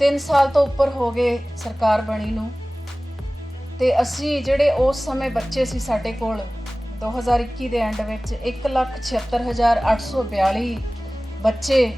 3 ਸਾਲ ਤੋਂ ਉੱਪਰ ਹੋ ਗਏ ਸਰਕਾਰ ਬਣੀ ਨੂੰ। ਤੇ ਅਸੀਂ ਜਿਹੜੇ ਉਸ ਸਮੇਂ ਬੱਚੇ ਸੀ ਸਾਡੇ ਕੋਲ 2021 ਦੇ ਐਂਡ ਵਿੱਚ 176842 ਬੱਚੇ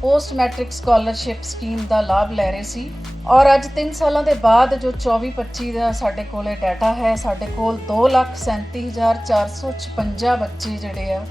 ਪੋਸਟ ਮੈਟ੍ਰਿਕ ਸਕਾਲਰਸ਼ਿਪ ਸਕੀਮ ਦਾ ਲਾਭ ਲੈ ਰਹੇ ਸੀ। ਔਰ ਅੱਜ 3 ਸਾਲਾਂ ਦੇ ਬਾਅਦ ਜੋ 24-25 ਦਾ ਸਾਡੇ ਕੋਲੇ ਡਾਟਾ ਹੈ, ਸਾਡੇ ਕੋਲ 237456 ਬੱਚੇ ਜਿਹੜੇ ਆ,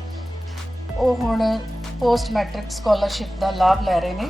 ਉਹ ਹੁਣ ਪੋਸਟ ਮੈਟ੍ਰਿਕ ਸਕਾਲਰਸ਼ਿਪ ਦਾ ਲਾਭ ਲੈ ਰਹੇ ਨੇ।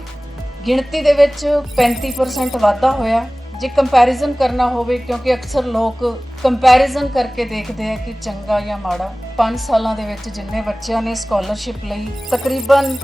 ਗਿਣਤੀ ਦੇ ਵਿੱਚ 35% ਵਾਧਾ ਹੋਇਆ। ਜੇ ਕੰਪੈਰੀਜ਼ਨ ਕਰਨਾ ਹੋਵੇ, ਕਿਉਂਕਿ ਅਕਸਰ ਲੋਕ ਕੰਪੈਰੀਜ਼ਨ ਕਰਕੇ ਦੇਖਦੇ ਆ ਕਿ ਚੰਗਾ ਜਾਂ ਮਾੜਾ। 5 ਸਾਲਾਂ ਦੇ ਵਿੱਚ ਜਿੰਨੇ ਬੱਚਿਆਂ ਨੇ ਸਕਾਲਰਸ਼ਿਪ ਲਈ, ਤਕਰੀਬਨ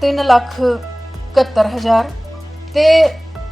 3 ਲੱਖ 71 ਹਜ਼ਾਰ। ਤੇ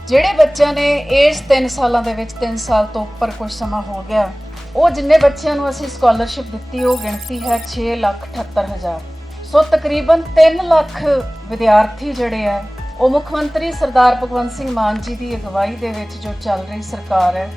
ਜਿਹੜੇ ਬੱਚਿਆਂ ਨੇ ਏਜ 3 ਸਾਲਾਂ ਦੇ ਵਿੱਚ 3 ਸਾਲ ਤੋਂ ਉੱਪਰ ਕੁਝ ਸਮਾਂ ਹੋ ਗਿਆ, ਉਹ ਜਿੰਨੇ ਬੱਚਿਆਂ ਨੂੰ ਅਸੀਂ ਸਕਾਲਰਸ਼ਿਪ ਦਿੱਤੀ, ਉਹ ਗਿਣਤੀ ਹੈ 6 ਲੱਖ 78 ਹਜ਼ਾਰ। ਸੋ ਤਕਰੀਬਨ 3 ਲੱਖ ਵਿਦਿਆਰਥੀ ਜਿਹੜੇ ਆ ਉਹ ਮੁੱਖ ਮੰਤਰੀ ਸਰਦਾਰ ਭਗਵੰਤ ਸਿੰਘ ਮਾਨ ਜੀ ਦੀ ਅਗਵਾਈ ਦੇ ਵਿੱਚ ਜੋ ਚੱਲ ਰਹੀ ਸਰਕਾਰ ਹੈ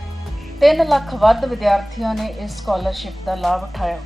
3 ਲੱਖ ਵੱਧ ਵਿਦਿਆਰਥੀਆਂ ਨੇ ਇਸ ਸਕਾਲਰਸ਼ਿਪ ਦਾ ਲਾਭ ਉਠਾਇਆ।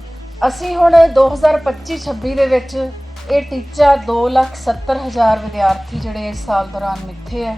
ਅਸੀਂ ਹੁਣ 2025-26 ਦੇ ਵਿੱਚ ਇਹ ਟੀਚਾ 2,70,000 ਵਿਦਿਆਰਥੀ ਜਿਹੜੇ ਇਸ ਸਾਲ ਦੌਰਾਨ ਮਿੱਥੇ ਹੈ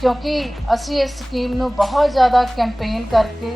ਕਿਉਂਕਿ ਅਸੀਂ ਇਸ ਸਕੀਮ ਨੂੰ ਬਹੁਤ ਜ਼ਿਆਦਾ ਕੈਂਪੇਨ ਕਰਕੇ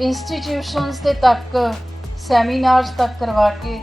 ਇੰਸਟੀਟਿਊਸ਼ਨਸ ਦੇ ਤੱਕ ਸੈਮੀਨਾਰਸ ਤੱਕ ਕਰਵਾ ਕੇ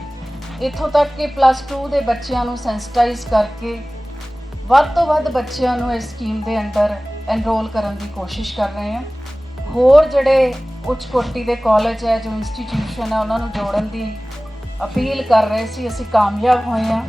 ਇੱਥੋਂ ਤੱਕ ਕਿ ਪਲੱਸ 2 ਦੇ ਬੱਚਿਆਂ ਨੂੰ ਸੈਂਸਿਟਾਈਜ਼ ਕਰਕੇ ਵੱਧ ਤੋਂ ਵੱਧ ਬੱਚਿਆਂ ਨੂੰ ਇਸ ਸਕੀਮ ਦੇ ਅੰਦਰ ਐਨਰੋਲ ਕਰਨ ਦੀ ਕੋਸ਼ਿਸ਼ ਕਰ ਰਹੇ ਹਾਂ। ਹੋਰ ਜਿਹੜੇ ਉੱਚ ਕੋਟੀ ਦੇ ਕਾਲਜ ਹੈ, ਜੋ ਇੰਸਟੀਟਿਊਸ਼ਨ ਹੈ, ਉਹਨਾਂ ਨੂੰ ਜੋੜਨ ਦੀ ਅਪੀਲ ਕਰ ਰਹੇ ਸੀ। ਅਸੀਂ ਕਾਮਯਾਬ ਹੋਏ ਹਾਂ,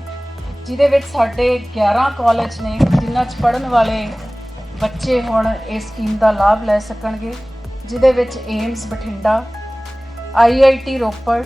ਜਿਹਦੇ ਵਿੱਚ ਸਾਡੇ 11 ਕਾਲਜ ਨੇ, ਜਿਨ੍ਹਾਂ 'ਚ ਪੜ੍ਹਨ ਵਾਲੇ ਬੱਚੇ ਹੁਣ ਇਸ ਸਕੀਮ ਦਾ ਲਾਭ ਲੈ ਸਕਣਗੇ, ਜਿਹਦੇ ਵਿੱਚ AIIMS Bathinda IIT Ropar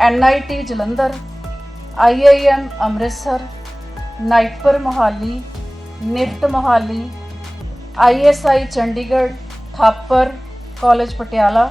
NIT Jalandhar IIM Amritsar ਨਾਈਟਪੁਰ Mohali, NIFT Mohali ISI Chandigarh, Thapar, college Patiala,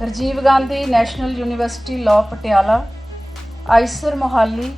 Rajiv Gandhi national university, law Patiala, IISER Mohali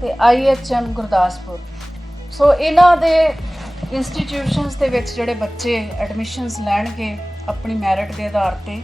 ਤੇ ਆਈਐਚਐਮ ਗੁਰਦਾਸਪੁਰ। ਸੋ ਇਹਨਾਂ ਦੇ ਇੰਸਟੀਟਿਊਸ਼ਨਸ ਦੇ ਵਿੱਚ ਜਿਹੜੇ ਬੱਚੇ ਐਡਮਿਸ਼ਨਸ ਲੈਣਗੇ ਆਪਣੀ ਮੈਰਿਟ ਦੇ ਆਧਾਰ ਤੇ,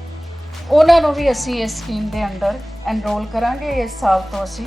ਉਹਨਾਂ ਨੂੰ ਵੀ ਅਸੀਂ ਇਸ ਸਕੀਮ ਦੇ ਅੰਦਰ ਐਨਰੋਲ ਕਰਾਂਗੇ, ਇਸ ਸਾਲ ਤੋਂ ਅਸੀਂ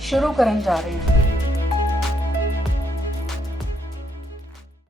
ਸ਼ੁਰੂ ਕਰਨ ਜਾ ਰਹੇ ਹਾਂ।